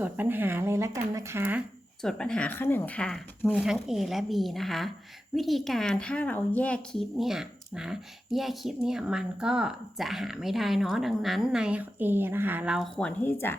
จทย์ปัญหาเลยละกันนะคะ โจทย์ปัญหาข้อหนึ่งค่ะ มีทั้ง A และ B นะคะ วิธีการถ้าเราแยกคิดเนี่ยนะแยกคิดเนี่ยมันก็จะหาไม่ได้เนาะดังนั้นใน A นะคะเราควรที่จะ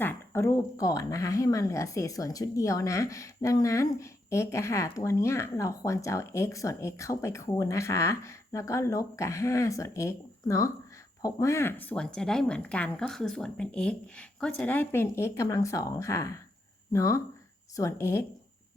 จัดรูปก่อนนะคะให้มันเหลือเศษส่วนชุดเดียวนะ ดังนั้น x อะค่ะตัวเนี้ยเราควรจะเอา x ส่วน x เข้าไปคูณนะคะ แล้วก็ลบกับ 5 ส่วน x เนาะ พบว่าส่วนจะได้เหมือนกันก็คือส่วนเป็น x ก็จะได้เป็น x กำลังสองค่ะ เนาะส่วน x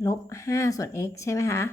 ลบ 5 ส่วน x ใช่ไหมคะ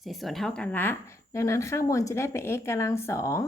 เศษส่วนเท่ากันละ ดังนั้นข้างบนจะได้เป็น x กำลังสอง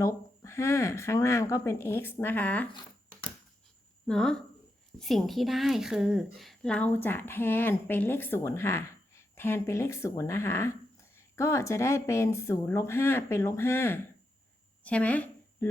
ลบ 5 ข้างล่างก็เป็น x นะคะ เนาะสิ่งที่ได้คือ เราจะแทนเป็นเลขศูนย์ค่ะ แทนเป็นเลขศูนย์นะคะ ก็จะได้เป็น0ลบ5เป็นลบ5ใช่ไหม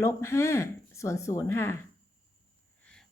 ลบ5ส่วน0ค่ะ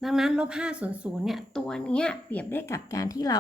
ดังนั้นลบ5ส่วน0เนี่ยตัวเนี้ยเปรียบได้กับการที่เรา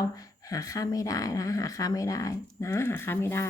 หาค่าไม่ได้นะหาค่าไม่ได้นะหาค่าไม่ได้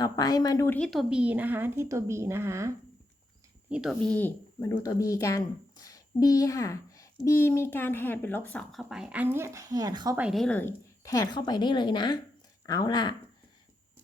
ต่อไปมาดูที่ตัว b นะคะที่ตัว b นะคะที่ตัว b มาดูตัว b กัน b ค่ะ b มีการแทนเป็นลบ2เข้าไป อันเนี้ยแทนเข้าไปได้เลย แทนเข้าไปได้เลยนะ เอาล่ะ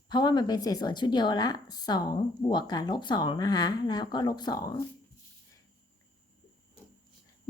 เพราะว่ามันเป็นเศษส่วนชุดเดียวละ 2 บวกกับลบ2นะคะ แล้วก็ลบ2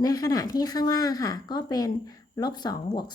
ในขณะที่ข้างล่างค่ะ ก็เป็นลบ2บวก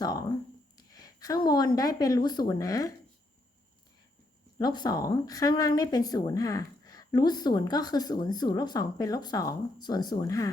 2ข้างบนได้เป็นรูทศูนย์นะ ลบ2ข้างล่างได้เป็น0ค่ะ รูทศูนย์ก็คือ0 0ลบ2เป็นลบ2ส่วน0ค่ะ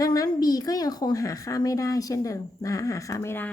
ดังนั้น b ก็ยังคงหาค่าไม่ได้เช่นเดิมนะคะหาค่าไม่ได้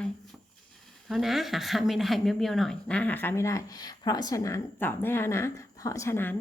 เพราะนะหาค่าไม่ได้เบี้ยวๆหน่อยนะหาค่าไม่ได้ เพราะฉะนั้นตอบได้แล้วนะ เพราะฉะนั้น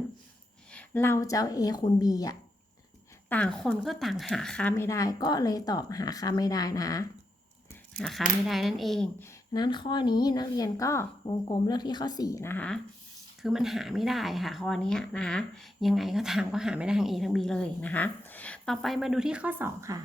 เราจะเอา a คูณ b อะต่างคนก็ต่างหาค่าไม่ได้ ก็เลยตอบหาค่าไม่ได้นะคะหาค่าไม่ได้นั่นเอง นั้นข้อนี้นักเรียนก็วงกลมเลือกที่ข้อ 4 นะคะ คือมันหาไม่ได้ค่ะข้อนี้นะคะ ยังไงก็ตามก็หาไม่ได้ทั้ง A ทั้ง B เลยนะคะ ต่อไปมาดูที่ข้อ 2 ค่ะ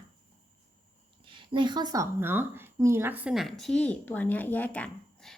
ในข้อ2เนาะมีลักษณะที่ตัวเนี้ยแยกกัน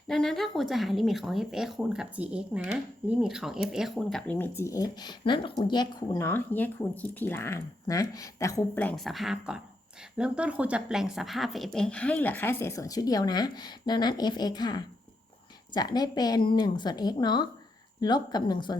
ดังนั้นถ้าครูจะหาลิมิตของ f(x) คูณกับ gx นะ ลิมิตของ f(x) คูณกับลิมิต gx นั้นครูแยกคูณเนาะแยกคูณคิดทีละอันนะ แต่ครูแปลงสภาพก่อน เริ่มต้นครูจะแปลงสภาพ f(x) ให้เหลือแค่เศษส่วนชุดเดียวนะ ดังนั้น f(x) ค่ะ จะได้เป็น 1 ส่วน x เนาะลบกับ1ส่วน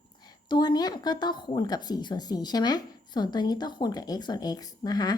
4ตัวเนี้ยก็ต้องคูณกับ4ส่วน4ใช่ไหม ส่วนตัวนี้ต้องคูณกับ x ส่วน x นะคะ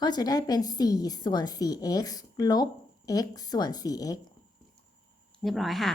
ก็จะได้เป็น 4 ส่วน 4x ลบ x ส่วน 4x เรียบร้อยค่ะ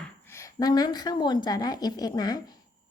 ดังนั้นข้างบนจะได้ fx นะ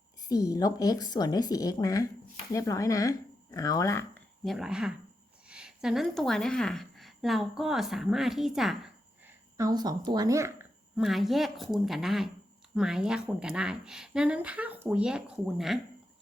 4 ลบ x ส่วนด้วย 4x นะ เรียบร้อยนะ เอาละเรียบร้อยค่ะ จากนั้นตัวเนะคะเราก็สามารถที่จะเอา 2 ตัวเนี้ยมาแยกคูณกันได้ มาแยกคูณกันได้ ดังนั้นถ้าครูแยกคูณนะ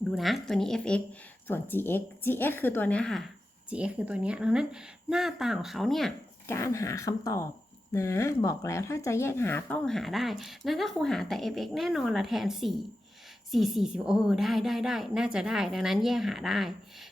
ดูนะ ตัวนี้ fx ส่วน gx gx คือตัวเนี้ยค่ะ gx คือตัวเนี้ยดังนั้นหน้าตาของเขาเนี่ยการหาคำตอบนะบอกแล้วถ้าจะแยกหาต้องหาได้นั้นถ้าครูหาแต่ fx แน่นอนละแทน 4 4 4 0เออได้ได้ได้น่าจะได้ ดังนั้นแยกหาได้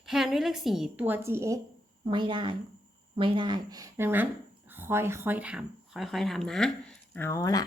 แทนด้วยเลข 4 ตัว gx ไม่ได้ ไม่ได้ ดังนั้นค่อยค่อยทำค่อยค่อยทำนะ เอาล่ะ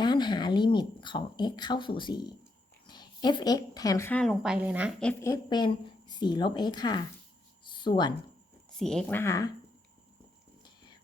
การหาลิมิตของ x เข้าสู่ 4 fx แทนค่าลงไปเลยนะ fx เป็น4ลบ x ค่ะ ส่วน 4x นะคะ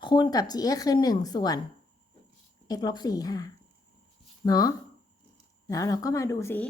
คูณกับ gx คือ 1 ส่วน x ลบ 4 ค่ะ เนาะแล้วเราก็มาดูสิ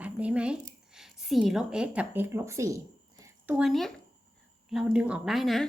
ตัดได้ไหม4ลบ x กับ x ลบ 4 ตัวเนี้ยเราดึงออกได้นะ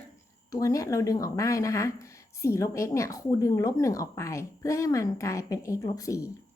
ตัวเนี้ยเราดึงออกได้นะคะ4ลบ x เนี่ยครูดึงลบ 1 ออกไป เพื่อให้มันกลายเป็น x ลบ 4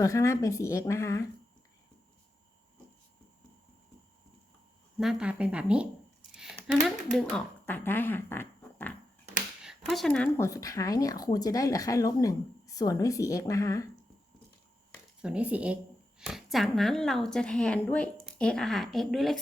ส่วนข้างล่างเป็น 4x นะคะ หน้าตาเป็นแบบนี้ดังนั้นดึงออกตัดได้ค่ะตัดตัด เพราะฉะนั้นผลสุดท้ายเนี่ยครูจะได้เหลือแค่ลบ1ส่วนด้วย 4x นะคะ ส่วนด้วย 4x จากนั้นเราจะแทนด้วย x อะค่ะ x ด้วยเลข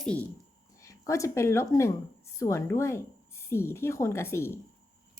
4 ก็จะเป็นลบ1ส่วนด้วย 4 ที่คูณกับ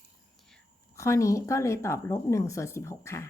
4 ข้อนี้ก็เลยตอบลบ1ส่วน16 ค่ะ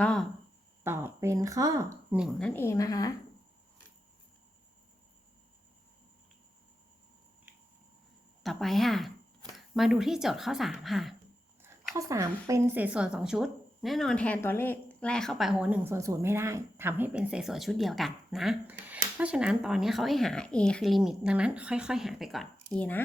ก็ตอบเป็นข้อ 1 นั่นเองนะคะ ต่อไปค่ะ มาดูที่โจทย์ข้อ 3 ค่ะ ข้อ 3 เป็นเศษส่วน 2 ชุด แน่นอนแทนตัวเลขแรกเข้าไปโห1ส่วน0ไม่ได้ทำให้เป็นเศษส่วนชุดเดียวกันนะ เพราะฉะนั้นตอนนี้เขาให้หา a คือลิมิต ดังนั้นค่อย ๆ หาไปก่อน a นะ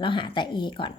เราหาแต่ a ก่อน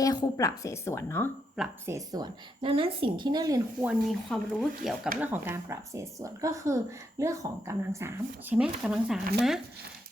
a ครูปรับเศษส่วนเนาะปรับเศษส่วน ดังนั้นสิ่งที่นักเรียนควรมีความรู้เกี่ยวกับเรื่องของการปรับเศษส่วนก็คือเรื่องของกำลังสามใช่ไหมกำลังสามนะ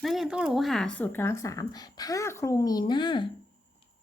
นักเรียนต้องรู้ค่ะสูตรกำลังสามถ้าครูมีหน้า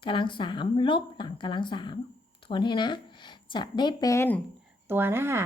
กำลังสามลบหลังกำลังสามทวนให้นะ จะได้เป็นตัวนะคะ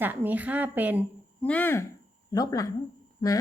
จะมีค่าเป็นหน้าลบหลังนะ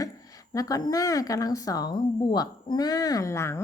แล้วก็หน้ากำลังสองบวกหน้าหลัง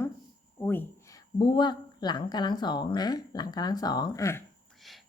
อุ้ยบวก หลังกำลังสองนะ หลังกำลังสองอะ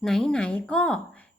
ไหนๆก็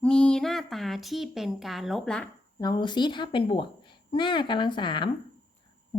มีหน้าตาที่เป็นการลบละลองดูซิถ้าเป็นบวก หน้ากำลังสาม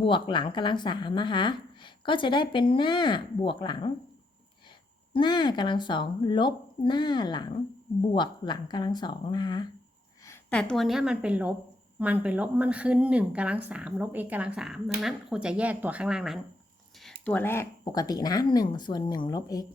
บวกหลังกำลังสามนะคะ ก็จะได้เป็นหน้าบวกหลัง หน้ากำลังสองลบหน้าหลัง บวกหลังกำลังสองนะคะแต่ตัวเนี้ยมันเป็นลบมันเป็นลบมันคือหนึ่งกำลังสามลบ x กำลังสามดังนั้นครูจะแยกตัวข้างล่างนั้น ตัวแรกปกตินะหนึ่งส่วนหนึ่งลบ x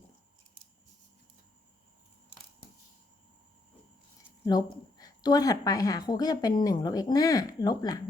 ลบ ตัวถัดไปค่ะครูก็จะเป็นหนึ่งลบ x หน้า ลบหลัง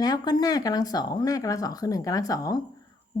แล้วก็หน้ากำลังสองหน้ากำลังสองคือหนึ่งกำลังสอง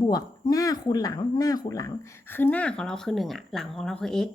บวกหน้าคูณหลัง หน้าคูณหลัง คือหน้าของเราคือหนึ่งอะหลังของเราคือ x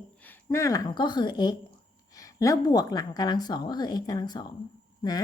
หน้าหลังก็คือ x แล้วบวกหลังกำลังสองก็คือ x กำลังสองนะ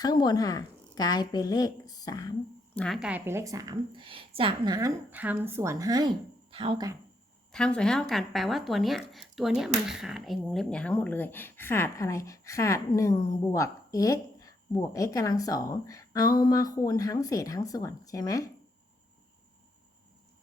ข้างบนค่ะ กลายเป็นเลข 3 นะกลายเป็นเลข 3 จากนั้นทำส่วนให้เท่ากันทำส่วนให้เท่ากันแปลว่าตัวเนี้ยตัวเนี้ยมันขาดไอ้วงเล็บเนี่ยทั้งหมดเลย ขาดอะไรขาด1บวก x บวก x กำลังสองเอามาคูณทั้งเศษทั้งส่วนใช่ไหม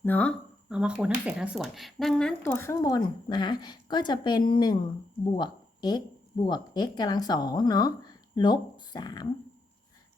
เนาะเอามาคูณทั้งเศษทั้งส่วน ดังนั้นตัวข้างบนนะคะก็จะเป็น 1 บวก x บวก x กำลังสองเนาะลบ3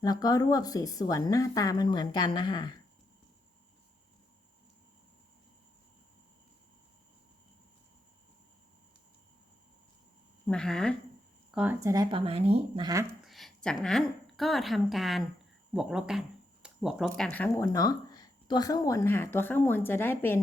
แล้วก็รวบเศษส่วนหน้าตามันเหมือนกันนะคะนะคะ ก็จะได้ประมาณนี้นะคะ จากนั้นก็ทำการบวกลบกัน บวกลบกันข้างบนเนาะ ตัวข้างบนค่ะ ตัวข้างบนจะได้เป็น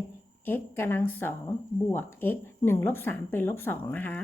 x กำลังสองบวก x 1ลบ3เป็นลบ2นะคะ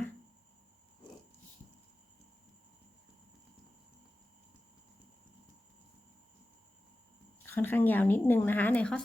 ค่อนข้างยาวนิดนึงนะคะ ในข้อ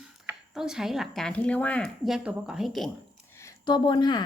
3 ต้องใช้หลักการที่เรียกว่าแยกตัวประกอบให้เก่ง ตัวบนค่ะ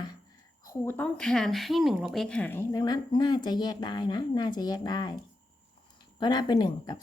ครูต้องการให้1ลบ x หาย ดังนั้นน่าจะแยกได้นะ น่าจะแยกได้ ก็ได้เป็น 1 กับ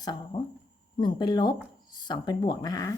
2 1 เป็นลบ 2 เป็นบวกนะคะ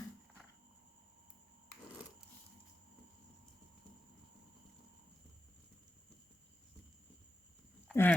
อ่า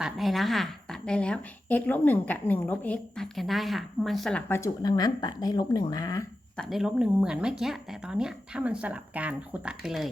ตัดได้แล้วค่ะ ตัดได้แล้ว x ลบ1กับ1ลบ x ตัดกันได้ค่ะ มันสลับประจุดังนั้น ตัดได้ลบ1นะคะตัดได้ลบหนึ่งเหมือนเมื่อกี้ แต่ตอนเนี้ยถ้ามันสลับกันครูตัดไปเลย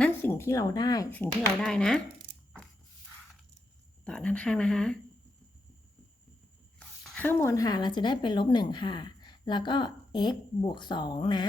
นั่นสิ่งที่เราได้ สิ่งที่เราได้นะ ต่อด้านข้างนะคะ ข้างบนค่ะ เราจะได้เป็นลบหนึ่งค่ะ แล้วก็ x บวกสองนะ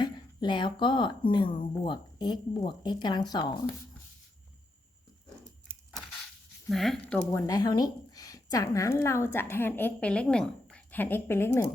แล้วก็หนึ่งบวก x บวก x กำลังสอง นะตัวบนได้เท่านี้ จากนั้นเราจะแทน x เป็นเลขหนึ่งแทน x เป็นเลขหนึ่ง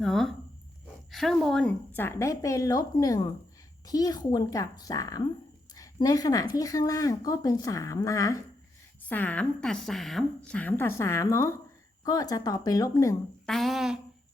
เนาะข้างบนจะได้เป็นลบหนึ่งที่คูณกับ 3 ในขณะที่ข้างล่างก็เป็น 3 นะคะ 3 ตัด 3 3 ตัด 3 เนาะ ก็จะตอบเป็นลบหนึ่งแต่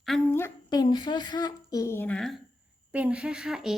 อันเนี้ยเป็นแค่ค่า a นะ เป็นแค่ค่า a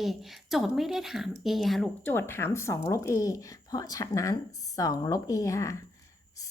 โจทย์ไม่ได้ถาม a ค่ะลูกโจทย์ถาม 2 ลบ a เพราะฉะนั้น 2 ลบ a ค่ะ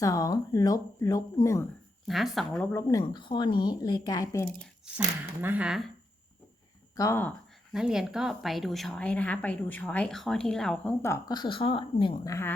2 ลบลบ1นะ2ลบลบ1ข้อนี้เลยกลายเป็น 3 นะคะ ก็นักเรียนก็ไปดูช้อยนะคะ ไปดูช้อยข้อที่เราต้องตอบก็คือข้อ 1 นะคะ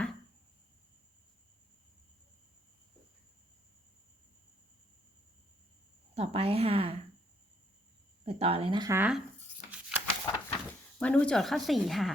ต่อไปค่ะ ไปต่อเลยนะคะ มาดูโจทย์ข้อ4ค่ะ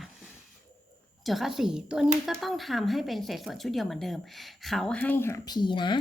โจทย์ข้อ4ตัวนี้ก็ต้องทำให้เป็นเศษส่วนชุดเดียวเหมือนเดิม เขาให้หา p นะ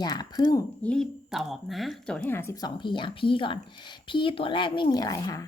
อย่าเพึ่งรีบตอบนะ โจทย์ให้หา 12p อะ p ก่อน p ตัวแรกไม่มีอะไรค่ะ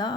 ก็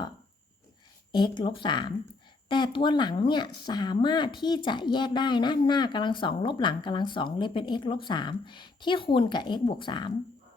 x ลบ3แต่ตัวหลังเนี่ยสามารถที่จะแยกได้นะ หน้ากำลังสองลบหลังกำลังสองเลยเป็น x ลบ3ที่คูณกับ x บวก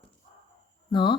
3เนาะ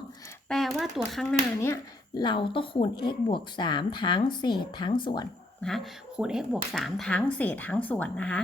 แปลว่าตัวข้างหน้าเนี่ย เราต้องคูณ x บวก 3 ทั้งเศษทั้งส่วนนะคะคูณ x บวก 3 ทั้งเศษทั้งส่วนนะคะ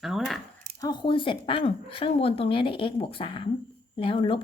เอาล่ะพอคูณเสร็จปั้งข้างบนตรงนี้ได้ x บวก 3 แล้วลบ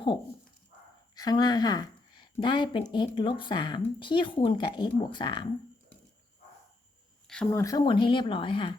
6 ข้างล่างค่ะ ได้เป็น x ลบ 3 ที่คูณกับ x บวก 3 คำนวณข้างบนให้เรียบร้อยค่ะ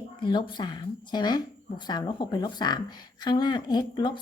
x ลบ 3 ใช่ไหมบวก 3 ลบ 6 เป็นลบ 3 ข้างล่าง x ลบ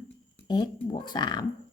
3 x บวก 3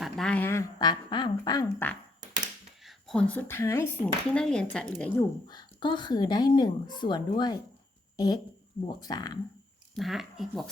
ตัดได้ฮะ ตัดปั้งปั้งตัด ผลสุดท้ายสิ่งที่นักเรียนจะเหลืออยู่ ก็คือได้ 1 ส่วนด้วย x บวก3นะคะ x บวก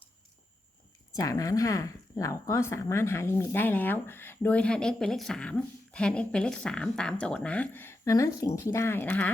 3จากนั้นค่ะ เราก็สามารถหาลิมิตได้แล้ว โดยแทน x เป็นเลข 3 แทน x เป็นเลข 3 ตามโจทย์นะ ดังนั้นสิ่งที่ได้นะคะ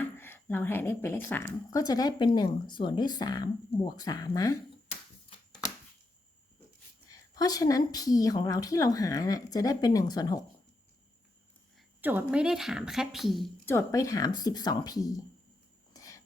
เราแทน x เป็นเลข 3 ก็จะได้เป็น 1 ส่วนด้วย 3 บวก 3 นะ เพราะฉะนั้น p ของเราที่เราหาน่ะจะได้เป็น1ส่วน6โจทย์ไม่ได้ถามแค่ p โจทย์ไปถาม 12p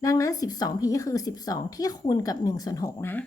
ดังนั้น 12p ก็คือ 12 ที่คูณกับ1ส่วน6นะ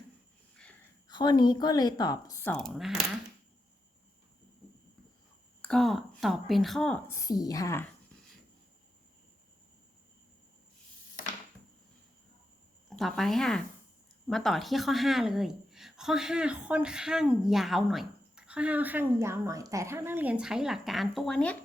ข้อนี้ก็เลยตอบ 2 นะคะ ก็ตอบเป็นข้อ 4 ค่ะต่อไปค่ะ มาต่อที่ข้อ 5 เลย ข้อ 5 ค่อนข้างยาวหน่อย ข้อ5ค่อนข้างยาวหน่อย แต่ถ้านักเรียนใช้หลักการตัวเนี้ย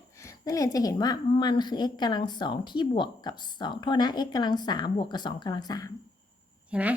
นักเรียนจะเห็นว่ามันคือ x กำลังสองที่บวกกับ 2 โทษนะ x กำลัง3บวกกับ 2กำลัง3เห็นไหม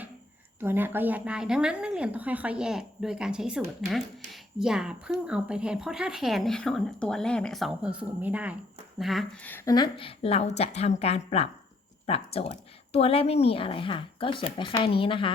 ตัวเนี้ยก็แยกได้ ดังนั้นนักเรียนต้องค่อยๆ แยกโดยการใช้สูตรนะ อย่าเพิ่งเอาไปแทน เพราะถ้าแทนแน่นอนตัวแรกเนี่ยสองคูณศูนย์ไม่ได้นะคะ ดังนั้นเราจะทำการปรับปรับโจทย์ ตัวแรกไม่มีอะไรค่ะ ก็เขียนไปแค่นี้นะคะ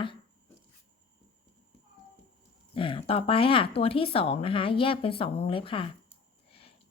ต่อไปค่ะ ตัวที่สองนะคะ แยกเป็นสองวงเล็บค่ะ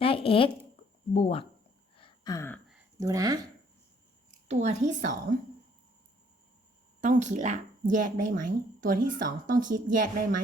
ได้ x บวกดูนะ ตัวที่สองต้องคิดละแยกได้ไหม ตัวที่สองต้องคิดแยกได้ไหม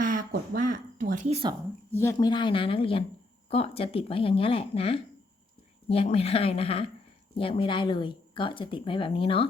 ปรากฏว่าตัวที่สองแยกไม่ได้นะนักเรียน ก็จะติดไว้อย่างนี้แหละนะ แยกไม่ได้นะคะ แยกไม่ได้เลย ก็จะติดไว้แบบนี้เนาะ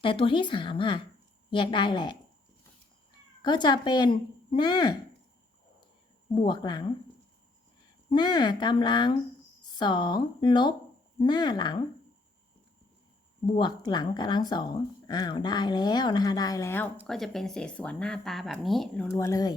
แต่ตัวที่สามค่ะ แยกได้แหละก็จะเป็น หน้า บวกหลัง หน้ากำลังสองลบ หน้าหลัง บวกหลังกำลังสองอ้าวได้แล้วนะคะได้แล้วก็จะเป็นเศษส่วนหน้าตาแบบนี้รัวๆเลย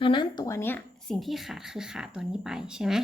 ดังนั้นตัวเนี้ยสิ่งที่ขาดคือขาดตัวนี้ไปใช่ไหม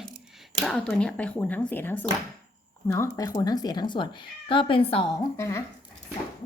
ก็เอาตัวเนี้ยไปคูณทั้งเศษทั้งส่วนเนาะไปคูณทั้งเศษทั้งส่วน ก็เป็นสองนะคะสอง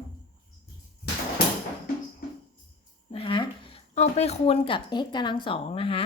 เอาไปคูณกับ x กำลังสองนะคะ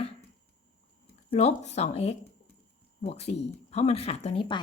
ลบ 2x บวก 4 เพราะมันขาดตัวนี้ไป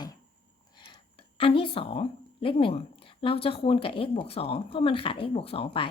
อันที่ 2 เลข 1 เราจะคูณกับ x บวก 2 เพราะมันขาด x บวก 2 ไป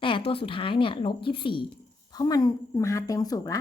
แต่ตัวสุดท้ายเนี่ยลบ 24 เพราะมันมาเต็มสูบละ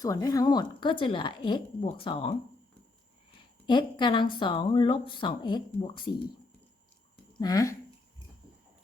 ส่วนด้วยทั้งหมดก็จะเหลือ x บวก 2 x กำลัง2ลบ 2x บวก 4 นะ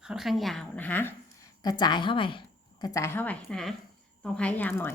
ค่อนข้างยาวนะคะ กระจายเข้าไป กระจายเข้าไปนะต้องพยายามหน่อย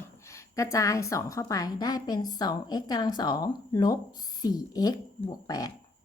กระจาย 2 เข้าไปได้เป็น 2x กำลัง2ลบ 4x บวก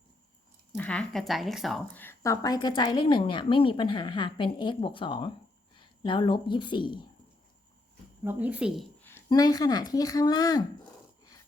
8นะคะ กระจายเลข 2 ต่อไปกระจายเลข1เนี่ยไม่มีปัญหาค่ะ เป็น x บวก 2 แล้วลบ 24 ลบ 24 ในขณะที่ข้างล่าง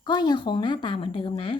ก็ยังคงหน้าตาเหมือนเดิมนะ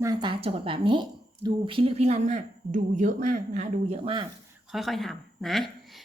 หน้าตาโจทย์แบบนี้ ดูพิลึกพิลั่นมาก ดูเยอะมากนะคะดูเยอะมาก ค่อยๆทำนะ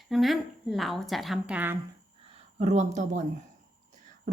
ดังนั้นเราจะทำการรวมตัวบน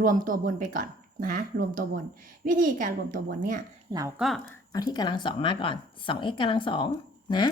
รวมตัวบนไปก่อนนะคะรวมตัวบน วิธีการรวมตัวบนเนี่ยเราก็เอาที่กำลังสองมาก่อน 2x กำลังสองนะ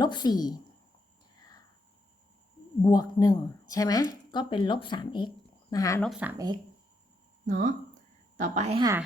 ลบ4บวก 1 ใช่ไหมก็เป็นลบ 3x นะคะลบ 3x เนาะต่อไปค่ะ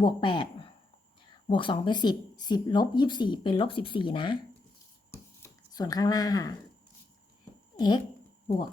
บวก 8 บวก2เป็น10 10ลบ24เป็นลบ14นะ ส่วนข้างล่างค่ะ x บวก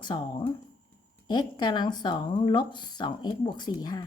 2 x กำลัง2ลบ 2x บวก4ค่ะ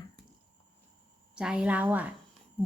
ใจเราอะ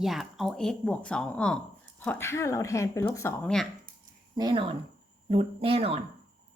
อยากเอา x บวก2ออก เพราะถ้าเราแทนเป็นลบ2เนี่ย แน่นอนหลุดแน่นอน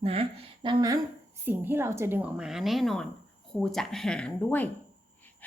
นะ ดังนั้นสิ่งที่เราจะดึงออกมาแน่นอน ครูจะหารด้วย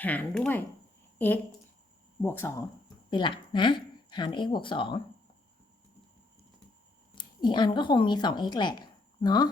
หารด้วย x บวก2 เป็นหลักนะ หาร x บวก 2 อีกอันก็คงมี 2x แหละ เนาะ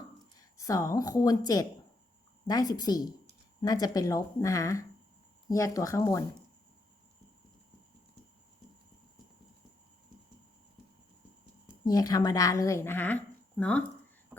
2คูณ 7 ได้ 14 น่าจะเป็นลบนะคะ แยกตัวข้างบน แยกธรรมดาเลยนะคะ เนาะ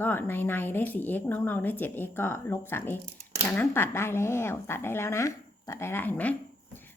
ก็ในในได้ 4x นอกๆได้ 7x ก็ลบ 3x จากนั้นตัดได้แล้ว ตัดได้แล้วนะ ตัดได้แล้วเห็นไหม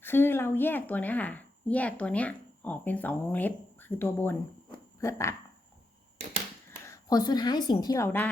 คือเราแยกตัวเนี้ยค่ะ แยกตัวเนี้ยออกเป็น2วงเล็บคือตัวบนเพื่อตัด ผลสุดท้ายสิ่งที่เราได้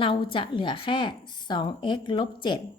เราจะเหลือแค่ 2x ลบ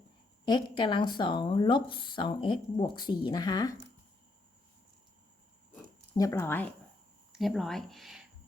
7 x กำลัง 2 ลบ 2x บวก 4 นะคะ เรียบร้อย เรียบร้อย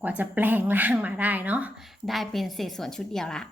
กว่าจะแปลงร่างมาได้เนาะ ได้เป็นเศษส่วนชุดเดียวละ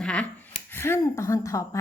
นะคะ ขั้นตอนต่อไป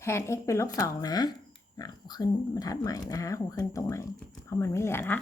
แทน x เป็นลบ 2 นะ ครูขึ้นบรรทัดใหม่นะคะครูขึ้นตรงใหม่ เพราะมันไม่เหลือละ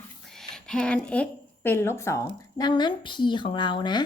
แทน x เป็นลบ2ดังนั้น p ของเรานะ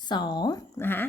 2นะคะ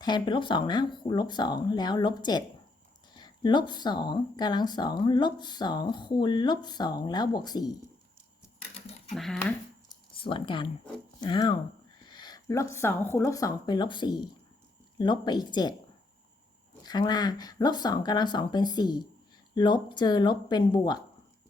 แทนเป็นลบ2นะคูณลบ2แล้วลบ7ลบ2กำลัง2ลบ2คูณลบ2แล้วบวก4นะคะส่วนกันอ้าวลบ2คูณลบ2เป็นลบ4ลบไปอีก 7 ข้างล่างลบ2กำลัง2เป็น 4 ลบเจอลบเป็นบวก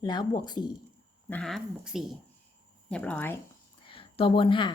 แล้วบวก4นะคะบวก4เรียบร้อย ตัวบนค่ะ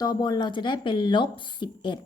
ตัวบนเราจะได้เป็นลบ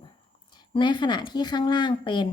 11 ในขณะที่ข้างล่างเป็น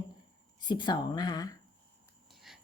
12 นะคะ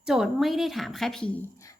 โจทย์ไม่ได้ถามแค่ p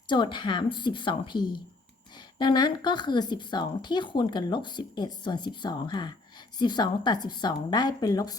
โจทย์ถาม 12p ดังนั้นก็คือ 12 ที่คูณกับลบ 11 ส่วน 12 ค่ะ 12 ตัด 12 ได้เป็นลบ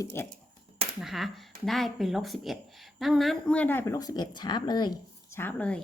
11 นะคะ ได้เป็นลบ 11 ดังนั้นเมื่อได้เป็นลบ 11 ชาร์ปเลย ช้าเลย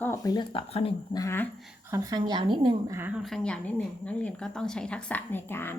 ก็ไปเลือกตอบข้อหนึ่งนะคะค่อนข้างยาวนิดนึงนะคะค่อนข้างยาวนิดนึงนักเรียนก็ต้องใช้ทักษะในการ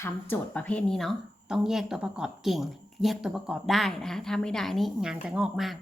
ทำโจทย์ประเภทนี้เนาะต้องแยกตัวประกอบเก่ง แยกตัวประกอบได้นะคะถ้าไม่ได้นี่งานจะงอกมาก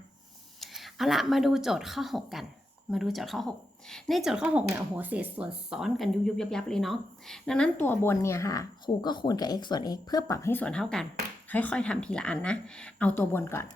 เอาละมาดูโจทย์ข้อ 6 กัน มาดูโจทย์ข้อ 6 ในโจทย์ข้อ 6 เนี่ยโอ้โหเศษส่วนซ้อนกันยุบยุบยับยับเลยเนาะดังนั้นตัวบนเนี่ยค่ะครูก็คูณกับ x ส่วน x เพื่อปรับให้ส่วนเท่ากัน ค่อยๆทำทีละอันนะ เอาตัวบนก่อน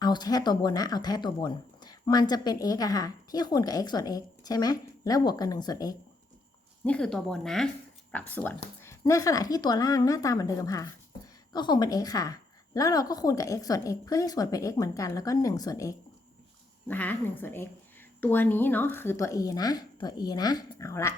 เอาแค่ตัวบนนะ เอาแค่ตัวบน มันจะเป็น x อะค่ะ ที่คูณกับ x ส่วน x ใช่ไหม แล้วบวกกัน1ส่วน x นี่คือตัวบนนะ ปรับส่วน ในขณะที่ตัวล่างหน้าตาเหมือนเดิมค่ะ ก็คงเป็น x ค่ะ แล้วเราก็คูณกับ x ส่วน x เพื่อให้ส่วนเป็น x เหมือนกัน แล้วก็ 1 ส่วน x นะคะ1ส่วน x ตัวนี้เนาะคือตัว a นะ ตัว a นะ เอาละ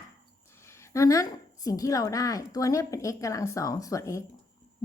ดังนั้นสิ่งที่เราได้ตัวนี้เป็น x กำลัง2ส่วน x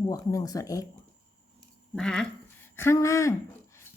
บวก 1 ส่วน x นะคะ ข้างล่าง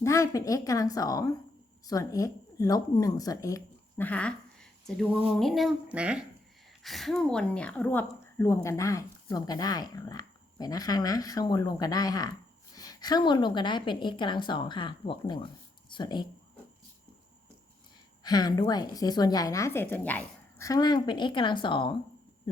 ได้เป็น x กำลัง2 ส่วน x ลบ1ส่วน x นะคะ จะดูงงๆนิดนึงนะ ข้างบนเนี่ยรวบรวมกันได้ รวมกันได้เอาละไปนะข้างนะ ข้างบนรวมกันได้ค่ะ ข้างบนรวมกันได้เป็น x กำลัง2ค่ะ บวก 1 ส่วน x หารด้วยเศษส่วนใหญ่นะเศษส่วนใหญ่ ข้างล่างเป็น x กำลังสอง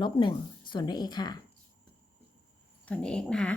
ลบ 1 ส่วนด้วย x ค่ะ ส่วนด้วย x นะคะ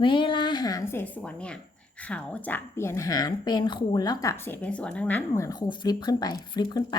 เวลาหารเศษส่วนเนี่ย เขาจะเปลี่ยนหารเป็นคูณแล้วกลับเศษเป็นส่วนดังนั้น เหมือนครูฟลิปขึ้นไปฟลิปขึ้นไป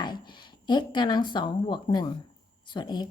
x กำลังสองบวก1ส่วน x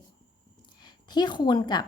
ที่คูณกับ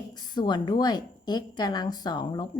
x ส่วนด้วย x กำลังสองลบ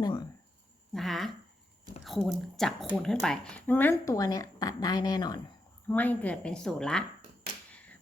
1นะคะคูณจับคูณขึ้นไป ดังนั้นตัวเนี้ยตัดได้แน่นอน ไม่เกิดเป็นศูนย์ละ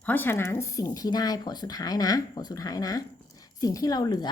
เพราะฉะนั้นสิ่งที่ได้ผลสุดท้ายนะ ผลสุดท้ายนะ สิ่งที่เราเหลือ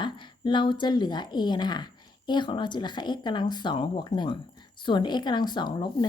เราจะเหลือ a นะคะ a ของเราจะเหลือแค่ x กำลัง2บวก1ส่วนด้วย x กำลัง2ลบ1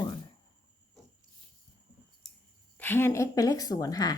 แทน x เป็นเลขศูนย์ค่ะ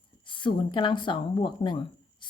0กำลัง2บวก1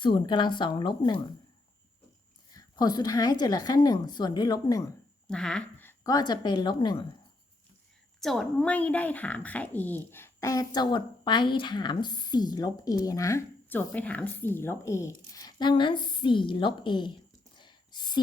0กำลัง2ลบ1ผลสุดท้ายจะเหลือแค่1ส่วนด้วยลบ1นะคะก็จะเป็นลบ1โจทย์ไม่ได้ถามค่า a แต่โจทย์ไปถาม4ลบ a นะ โจทย์ไปถาม4ลบ a ดังนั้น4ลบ a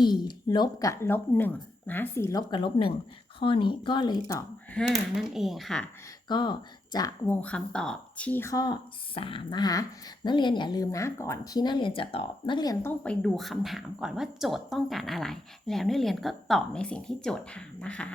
4 ลบกับลบ1นะ4ลบกับลบ1ข้อนี้ก็เลยตอบ 5 นั่นเองค่ะ ก็จะวงคำตอบที่ข้อ 3 นะคะ นักเรียนอย่าลืมนะก่อนที่นักเรียนจะตอบ นักเรียนต้องไปดูคำถามก่อนว่าโจทย์ต้องการอะไร แล้วนักเรียนก็ตอบในสิ่งที่โจทย์ถามนะคะ